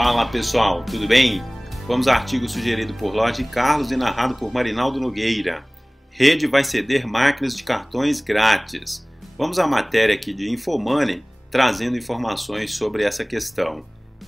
Fala pessoal, tudo bem? Vamos ao artigo sugerido por Lorde Carlos e narrado por Marinaldo Nogueira. Rede vai ceder máquinas de cartões grátis. Vamos à matéria aqui de Infomoney, trazendo informações sobre essa questão.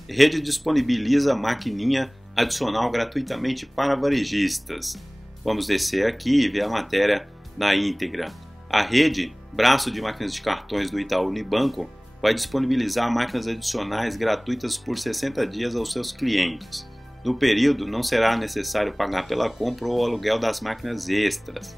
Rede disponibiliza maquininha adicional gratuitamente para varejistas. Vamos descer aqui e ver a matéria na íntegra. A rede, braço de máquinas de cartões do Itaú Unibanco, vai disponibilizar máquinas adicionais gratuitas por 60 dias aos seus clientes. No período, não será necessário pagar pela compra ou aluguel das máquinas extras.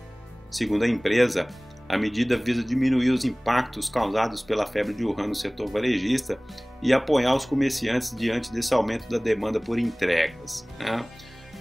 Segundo a empresa, a medida visa diminuir os impactos causados pela febre de Wuhan no setor varejista e apoiar os comerciantes diante desse aumento da demanda por entregas. Né?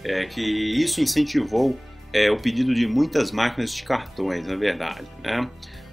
É que isso incentivou é, o pedido de muitas máquinas de cartões, na verdade. Né?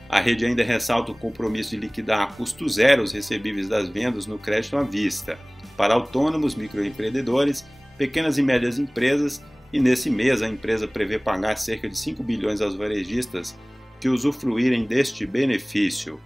A rede ainda ressalta o compromisso de liquidar a custo zero os recebíveis das vendas no crédito à vista para autônomos, microempreendedores, pequenas e médias empresas e nesse mês a empresa prevê pagar cerca de 5 bilhões aos varejistas que usufruírem deste benefício.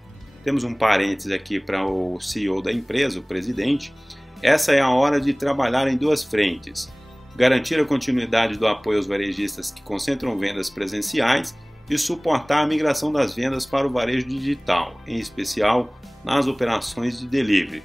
Temos um parênteses aqui para o CEO da empresa, o presidente. Essa é a hora de trabalhar em duas frentes: garantir a continuidade do apoio aos varejistas que concentram vendas presenciais e suportar a migração das vendas para o varejo digital, em especial nas operações de delivery.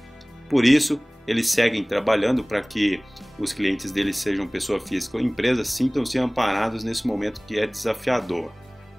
Por isso, eles seguem trabalhando para que os clientes deles sejam pessoa física ou empresa, sintam-se amparados nesse momento que é desafiador.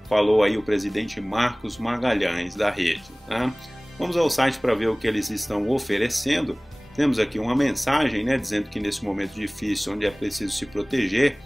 Falou aí o presidente Marcos Magalhães da rede. Né? Vamos ao site para ver o que eles estão oferecendo. Temos aqui uma mensagem né, dizendo que nesse momento difícil, onde é preciso se proteger,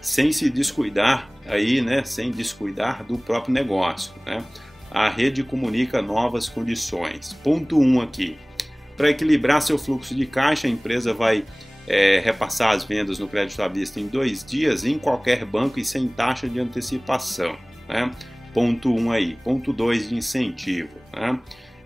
sem se descuidar aí, né, sem descuidar do próprio negócio. Né? A rede comunica novas condições. Ponto 1 um aqui. Para equilibrar seu fluxo de caixa, a empresa vai é, repassar as vendas no crédito à vista em dois dias em qualquer banco e sem taxa de antecipação. Né? Ponto 1 um aí. Ponto 2 de incentivo. Né?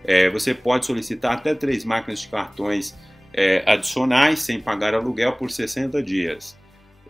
É, você pode solicitar até três máquinas de cartões é, adicionais sem pagar aluguel por 60 dias.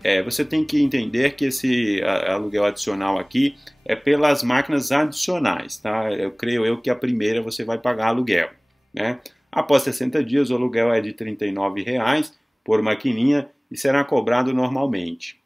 É, você tem que entender que esse aluguel adicional aqui é pelas máquinas adicionais, tá? Eu creio eu que a primeira você vai pagar aluguel, né? Após 60 dias, o aluguel é de R$ 39,00 por maquininha e será cobrado normalmente.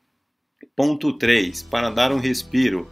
Ponto 3. Para dar um respiro,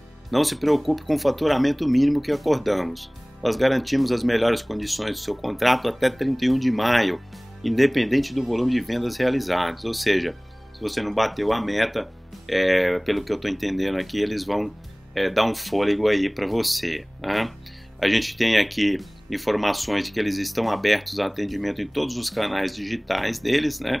não se preocupe com o faturamento mínimo que acordamos. Nós garantimos as melhores condições do seu contrato até 31 de maio, independente do volume de vendas realizadas, ou seja, se você não bateu a meta, é, pelo que eu estou entendendo aqui, eles vão é, dar um fôlego aí para você. Né? A gente tem aqui informações de que eles estão abertos a atendimento em todos os canais digitais deles, né?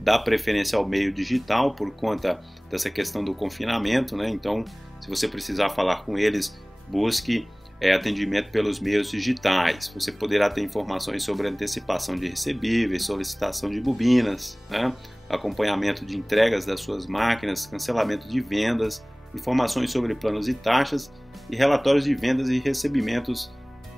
Dá preferência ao meio digital por conta dessa questão do confinamento, né? Então, se você precisar falar com eles, busque é, atendimento pelos meios digitais. Você poderá ter informações sobre antecipação de recebíveis, solicitação de bobinas, né? acompanhamento de entregas das suas máquinas, cancelamento de vendas, informações sobre planos e taxas e relatórios de vendas e recebimentos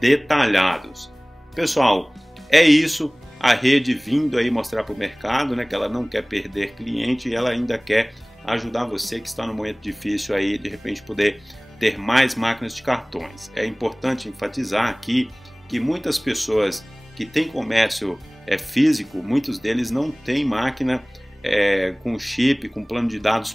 detalhados. Pessoal, é isso. A rede vindo aí mostrar para o mercado né, que ela não quer perder cliente e ela ainda quer ajudar você que está no momento difícil aí, de repente poder ter mais máquinas de cartões. É importante enfatizar aqui que muitas pessoas que têm comércio é, físico, muitos deles não têm máquina é, com chip, com plano de dados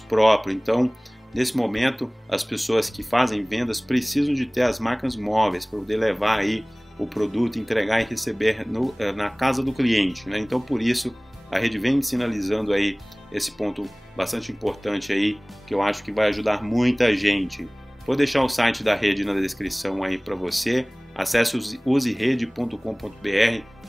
próprio. Então, nesse momento, as pessoas que fazem vendas precisam de ter as máquinas móveis para poder levar aí o produto, entregar e receber no, é, na casa do cliente. Né? Então, por isso, a rede vem sinalizando aí esse ponto bastante importante aí, que eu acho que vai ajudar muita gente. Vou deixar o site da rede na descrição aí para você. Acesse userede.com.br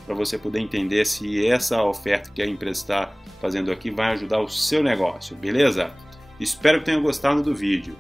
para você poder entender se essa oferta que a empresa está fazendo aqui vai ajudar o seu negócio, beleza? Espero que tenham gostado do vídeo.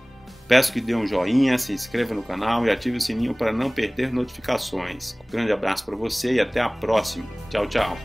Peço que dê um joinha, se inscreva no canal e ative o sininho para não perder notificações. Um grande abraço para você e até a próxima. Tchau, tchau.